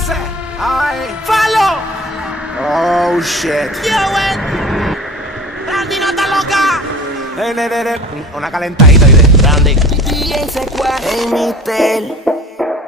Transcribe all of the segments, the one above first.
Dice, ay. ¡Falo! Oh shit. ¡Yo, wey! ¡Randy no está loca! Eh, ne, ne. Una calentadita y de. Randy. DJ cuál el mister.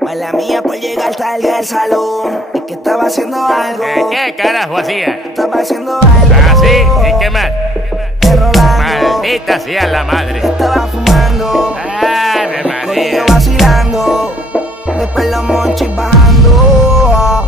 Mala mía por llegar tarde al salón. Es que estaba haciendo algo. Eh, ¿Qué carajo hacía? Estaba haciendo algo. ¿Ah, sí? ¿Y qué más? Maldita sea la madre. Estaba fumando. Ave María. Corillo vacilando. Después los monchis bajando.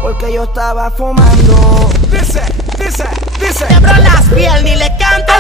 Porque yo estaba fumando. Dice, dice, dice. Quebró las piel, ni le canta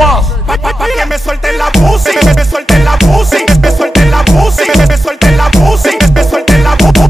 guas. Pa, pa, que me suelten la pussy, me, me suelten la pussy, que me suelten la pussy, me, me suelten la pussy, me suelten la pussy.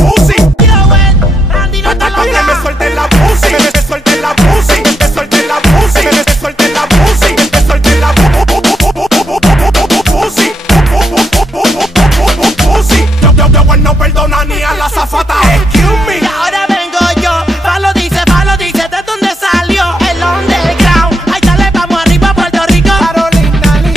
Pussy. Randy no te lo que me suelten la pussy,